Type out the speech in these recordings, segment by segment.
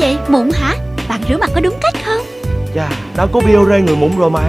vậy? Mụn hả? Bạn rửa mặt có đúng cách không? Chà đã có Biore ngừa mụn rồi mà.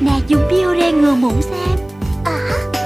Nè dùng Biore ngừa mụn xem. À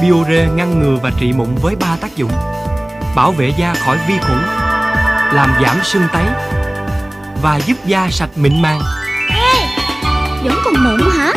Biore ngăn ngừa và trị mụn với 3 tác dụng. Bảo vệ da khỏi vi khuẩn Làm giảm sưng tấy Và giúp da sạch mịn màng. Vẫn còn mụn hả?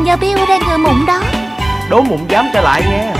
Nhờ Biore ngừa mụn đó. Đố mụn dám trở lại nghe.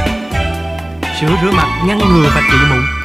Sữa rửa mặt ngăn ngừa và trị mụn.